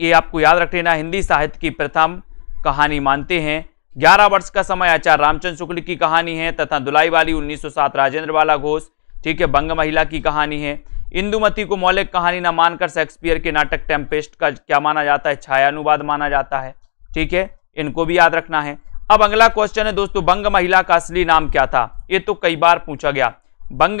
ये आपको याद रख लेना, हिंदी साहित्य की प्रथम कहानी मानते हैं। ग्यारह वर्ष का समय आचार्य रामचंद्र शुक्ल की कहानी है तथा दुलाई वाली 1907 राजेंद्र वाला घोष ठीक है बंग महिला की कहानी है। इंदुमती को मौलिक कहानी न मानकर शेक्सपियर के नाटक टेम्पेस्ट का क्या माना जाता है? छायानुवाद माना जाता है। ठीक है, इनको भी याद रखना है। अब अगला क्वेश्चन है दोस्तों बंग महिला का असली नाम क्या था? ये तो कई बार पूछा गया। बंग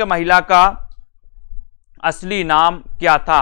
महिला का असली नाम क्या था?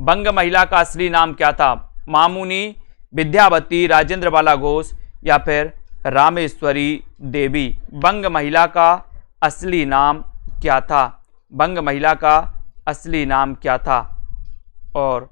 बंग महिला का असली नाम क्या था? मामुनी, विद्यावती, राजेंद्र बाला घोष या फिर रामेश्वरी देवी। बंग महिला का असली नाम क्या था? बंग महिला का असली नाम क्या था? और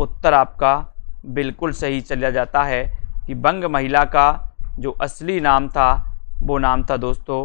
उत्तर आपका बिल्कुल सही चला जाता है कि बंग महिला का जो असली नाम था, वो नाम था दोस्तों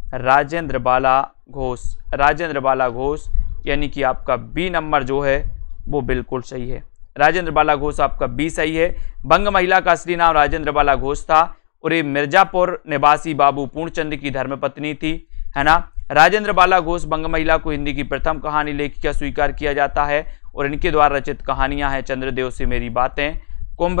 राजेंद्र बाला घोष। राजेंद्र बाला घोष, यानी कि आपका बी नंबर जो है, वो बिल्कुल सही है। राजेंद्र बाला घोष आपका बी सही है। बंग महिला का असली नाम राजेंद्र बाला घोष था और ये मिर्जापुर निवासी बाबू पूर्णचंद की धर्मपत्नी थी, है ना? राजेंद्र बाला घोष बंग महिला को हिंदी की प्रथम कहानी लेखिका स्वीकार किया जाता है और इनके द्वारा रचित कहानियाँ हैं चंद्रदेव से मेरी बातें, कुंभ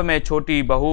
में छोटी बहू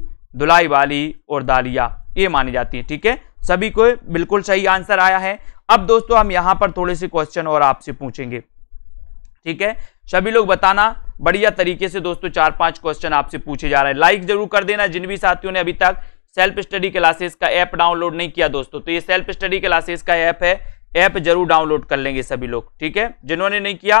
दुलाई वाली और दालिया। ये मानी जाती है, ठीक है? सभी को बिल्कुल सही आंसर आया है। अब दोस्तों, हम यहाँ पर थोड़े से क्वेश्चन और आपसे पूछेंगे, ठीक है? सभी लोग बताना, बढ़िया तरीके से दोस्तों चार पाँच क्वेश्चन आपसे पूछे जा रहे हैं। लाइक ज़रूर कर देना जिन भी साथियों ने अभी तक सेल्फ स्टडी क्लासेस का ऐप डाउनलोड नहीं किया दोस्तों। तो ये सेल्फ स्टडी क्लासेस का ऐप है। ऐप ज़रूर डाउनलोड कर लेंगे सभी लोग, ठीक है? जिन्होंने नहीं किया,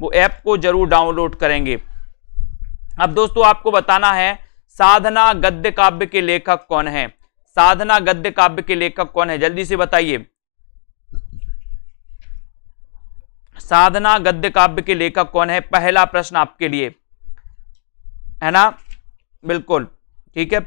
वो ऐप को ज़रूर डाउनलोड करेंगे। अब दोस्तों, आपको बताना है, साधना गद्य काव्य के लेखक कौन है? साधना गद्य काव्य के लेखक कौन है? जल्दी से बताइए। साधना गद्य काव्य के लेखक कौन है? पहला प्रश्न आपके लिए, है ना? बिल्कुल, ठीक है?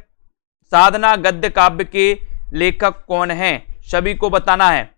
साधना गद्य काव्य के लेखक कौन है? सभी को बताना है।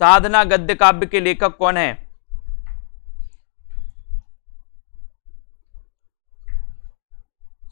साधना गद्य काव्य के लेखक कौन है?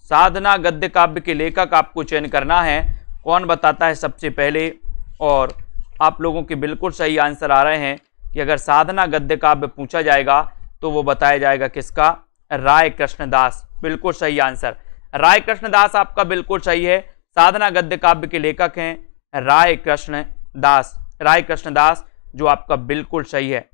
साधना गद्य काव्य के लेखक आपको चयन करना है। कौन बताता है सबसे पहले? और आप लोगों के बिल्कुल सही आंसर आ रहे हैं कि अगर साधना गद्य काव्य पूछा जाएगा तो वो बताया जाएगा किसका? राय कृष्णदास बिल्कुल सही आंसर। राय कृष्णदास आपका बिल्कुल सही है। साधना गद्य काव्य के लेखक हैं राय कृष्ण दास राय कृष्ण दास जो आपका बिल्कुल सही है।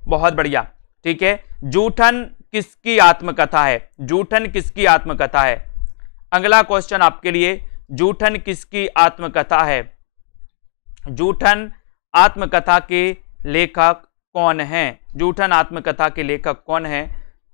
बहुत बढ़िया। ठीक है? जूठन किसकी आत्मकथा है? जूठन किसकी आत्मकथा है? अगला क्वेश्चन आपके लिए। जूठन किसकी आत्मकथा है? जूठन आत्मकथा के लेखक कौन है? जूठन आत्मकथा के लेखक कौन है?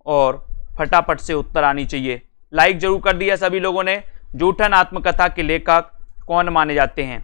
और फटाफट से उत्तर आनी चाहिए। लाइक ज़रूर कर दिया सभी लोगों ने। जूठन आत्मकथा के लेखक कौन माने जाते हैं?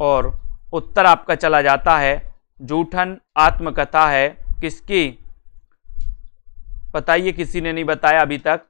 और उत्तर आपका चला जाता है। जूठन आत्मकथा है। किसकी? बताइए, किसी ने नहीं बताया अभी तक।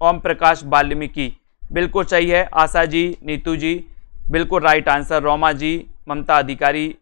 ओम प्रकाश वाल्मीकि। बिल्कुल सही है, आशा जी, नीतू जी। बिल्कुल राइट आंसर रोमा जी, ममता अधिकारी,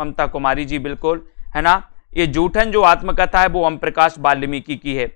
ममता कुमारी जी, बिल्कुल, है ना? ये जूठन जो आत्मकथा है, वो ओम प्रकाश वाल्मीकि की है।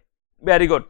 वेरी गुड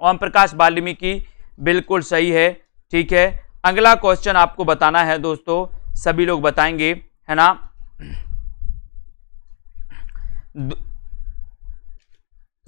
ओम प्रकाश वाल्मीकि, बिल्कुल सही है, ठीक है। अगला क्वेश्चन आपको बताना है दोस्तों, सभी लोग बताएँगे, है ना?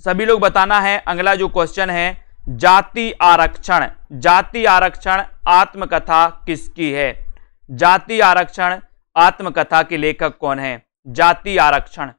सभी लोग बताना है, अगला जो क्वेश्चन है, जाति आरक्षण। जाति आरक्षण आत्मकथा किसकी है? जाति आरक्षण आत्मकथा के लेखक कौन है? जाति आरक्षण।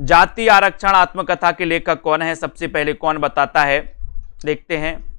जाति आरक्षण आत्मकथा के लेखक कौन है? सबसे पहले कौन बताता है? देखते हैं।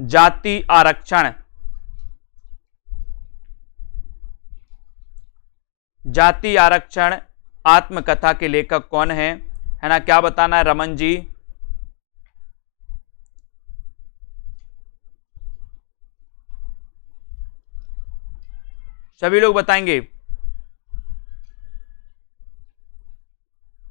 जाति आरक्षण जाति आरक्षण, आत्मकथा के लेखक कौन है? है ना, क्या बताना है रमन जी? सभी लोग बताएँगे।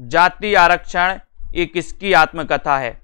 जाति आरक्षण, ये किसकी आत्मकथा है?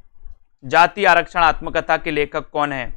जाति आरक्षण, आत्मकथा के लेखक कौन है?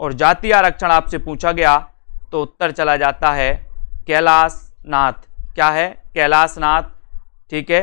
और जाति आरक्षण आपसे पूछा गया तो उत्तर चला जाता है कैलाश नाथ क्या है? कैलाश नाथ ठीक है?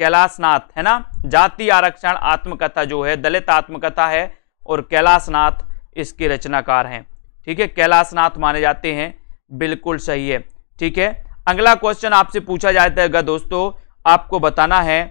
कैलाश नाथ है ना? जाति आरक्षण आत्मकथा जो है, दलित आत्मकथा है और कैलाश नाथ इसके रचनाकार हैं। ठीक है? कैलाश नाथ माने जाते हैं। बिल्कुल सही है। ठीक है? अगला क्वेश्चन आपसे पूछा जाएगा दोस्तों, आपको बताना है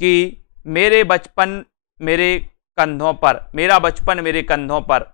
कि मेरे बचपन मेरे कंधों पर, मेरा बचपन मेरे कंधों पर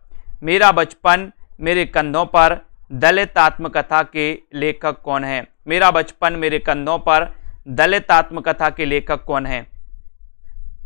मेरा बचपन मेरे कंधों पर दलित आत्मकथा के लेखक कौन है? मेरा बचपन मेरे कंधों पर दलित आत्मकथा के लेखक कौन है?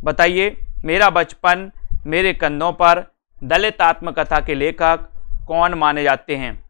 बताइए, मेरा बचपन मेरे कंधों पर दलित आत्मकथा के लेखक कौन माने जाते हैं?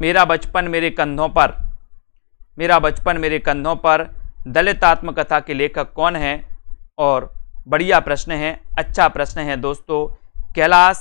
मेरा बचपन मेरे कंधों पर, मेरा बचपन मेरे कंधों पर दलित आत्मकथा के लेखक कौन है? और बढ़िया प्रश्न है अच्छा प्रश्न है दोस्तों। कैलाश,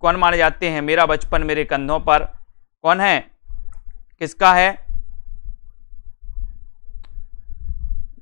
कौन माने जाते हैं मेरा बचपन मेरे कंधों पर? कौन है? किसका है?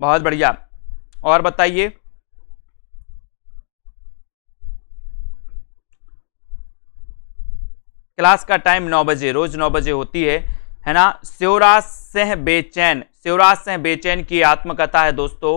बहुत बढ़िया। और बताइए। क्लास का टाइम नौ बजे, रोज नौ बजे होती है है ना? शिवराज सिंह बेचैन शिवराज सिंह बेचैन की आत्मकथा है दोस्तों,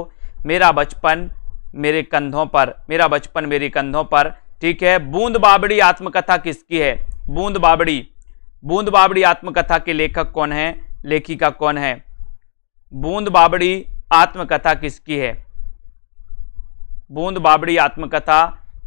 मेरा बचपन मेरे कंधों पर, मेरा बचपन मेरे कंधों पर, ठीक है? बूंद बाबड़ी आत्मकथा किसकी है? बूंद बाबड़ी। बूंद बाबड़ी आत्मकथा के लेखक कौन है? लेखिका कौन है? बूंद बाबड़ी आत्मकथा किसकी है? बूंद बाबड़ी आत्मकथा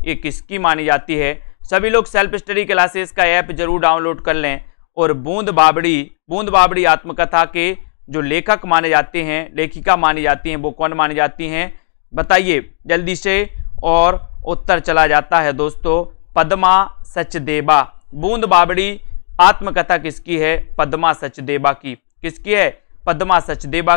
ये किसकी मानी जाती है? सभी लोग सेल्फ स्टडी क्लासेस का ऐप ज़रूर डाउनलोड कर लें और बूंद बाबड़ी बूंद बाबड़ी आत्मकथा के जो लेखक माने जाते हैं, लेखिका मानी जाती हैं, वो कौन मानी जाती हैं? बताइए, जल्दी से और उत्तर चला जाता है दोस्तों, पद्मा सचदेवा। बूंद बाबड़ी, आत्मकथा किसकी है? पद्मा सचदेवा की। किसकी है? पद्मा सचदेवा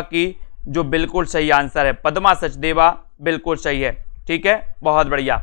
की, जो बिल्कुल सही आंसर है। पद्मा सचदेवा बिल्कुल सही है। ठीक है? बहुत बढ़िया।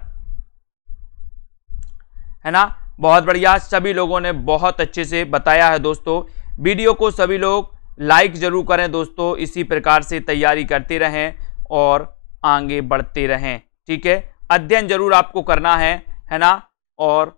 है ना? बहुत बढ़िया। सभी लोगों ने बहुत अच्छे से बताया है दोस्तों। वीडियो को सभी लोग लाइक ज़रूर करें दोस्तों। इसी प्रकार से तैयारी करते रहें और आगे बढ़ते रहें, ठीक है? अध्ययन ज़रूर आपको करना है है ना? और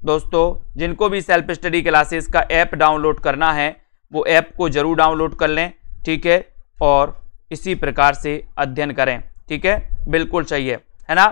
दोस्तों, जिनको भी सेल्फ स्टडी क्लासेस का ऐप डाउनलोड करना है, वो ऐप को ज़रूर डाउनलोड कर लें, ठीक है? और इसी प्रकार से अध्ययन करें, ठीक है? बिल्कुल है है ना?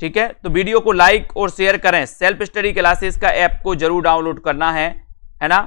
ठीक है? तो वीडियो को लाइक और शेयर करें। सेल्फ स्टडी क्लासेस का ऐप को ज़रूर डाउनलोड करना है है ना?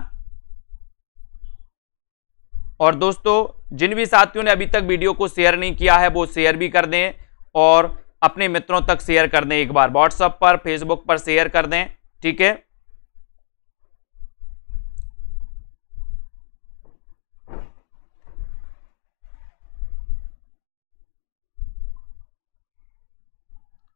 और दोस्तों, जिन भी साथियों ने अभी तक वीडियो को शेयर नहीं किया है, वो शेयर भी कर दें और अपने मित्रों तक शेयर कर दें एक बार। व्हाट्सअप पर फेसबुक पर शेयर कर दें, ठीक है?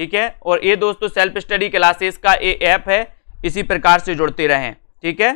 ठीक है? और ये दोस्तों सेल्फ स्टडी क्लासेस का ये ऐप है, इसी प्रकार से जुड़ते रहें, ठीक है?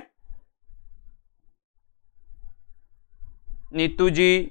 नीतू जी,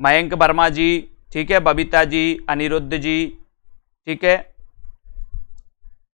मयंक वर्मा जी, ठीक है? बबीता जी, अनिरुद्ध जी, ठीक है?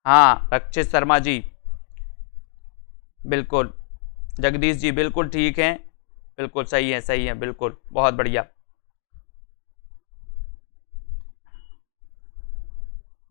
हाँ रक्षित शर्मा जी, बिल्कुल। जगदीश जी, बिल्कुल ठीक हैं। बिल्कुल सही है सही है, बिल्कुल, बहुत बढ़िया।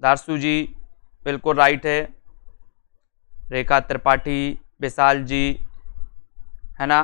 दारसू जी, बिल्कुल राइट है। रेखा त्रिपाठी विशाल जी, है ना?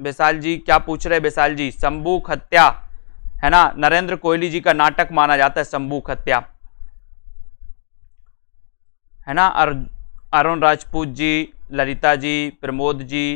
विशाल जी, क्या पूछ रहे विशाल जी? शंभूक हत्या है ना? नरेंद्र कोहली जी का नाटक माना जाता है शंभूक हत्या है ना? अरुण राजपूत जी, ललिता जी, प्रमोद जी,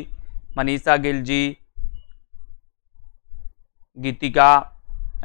मनीषा गिल जी, गीतिका,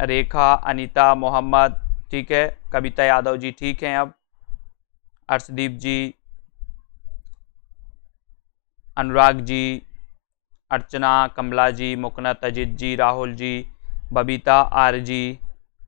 रेखा, अनीता, मोहम्मद ठीक है? कविता यादव जी ठीक हैं अब। अर्शदीप जी, अनुराग जी, अर्चना, कमला जी, मुकनत, अजित जी, राहुल जी, बबीता, आर जी,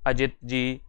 अजित जी।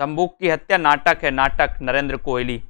संबुक की हत्या नाटक है, नाटक, नरेंद्र कोहली।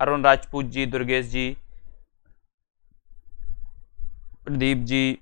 अरुण राजपूत जी, दुर्गेश जी, प्रदीप जी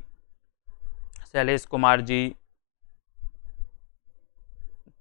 शैलेश कुमार जी।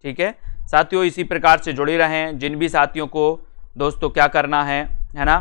ठीक है? साथियों, इसी प्रकार से जुड़े रहें। जिन भी साथियों को, दोस्तों, क्या करना है है ना?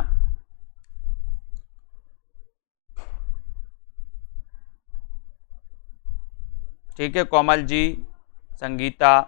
ठीक है, कोमल जी, संगीता।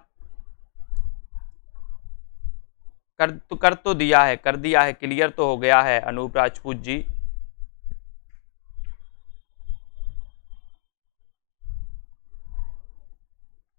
कर तो कर तो दिया है, कर दिया है, क्लियर तो हो गया है, अनूप राजपूत जी।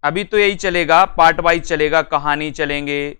अभी तो यही चलेगा पार्ट वाइज चलेगा, कहानी चलेंगे,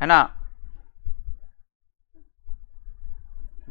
है ना?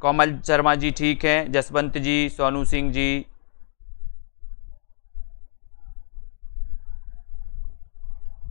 कोमल शर्मा जी ठीक है, जसवंत जी, सोनू सिंह जी।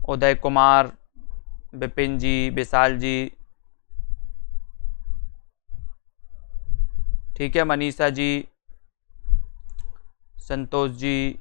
उदय कुमार विपिन जी, विशाल जी। ठीक है, मनीषा जी, संतोष जी।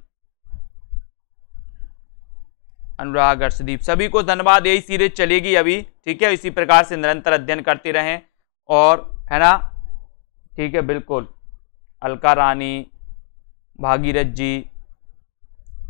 अनुराग अर्षदीप सभी को धन्यवाद। यही सीरीज़ चलेगी अभी, ठीक है? इसी प्रकार से निरंतर अध्ययन करते रहें। और, है ना? ठीक है, बिल्कुल। अलका रानी, भागीरथ जी,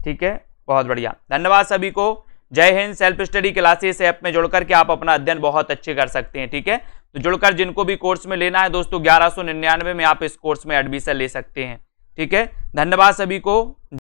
ठीक है? बहुत बढ़िया। धन्यवाद सभी को। Jai Hind, self study classes app में जुड़कर के आप अपना अध्ययन बहुत अच्छे कर सकते हैं, ठीक है? तो जुड़कर जिनको भी कोर्स में लेना है, दोस्तों, ग्यारह में आप इस कोर्स में एडमिशन ले सकते हैं, ठीक है? धन्यवाद सभी को।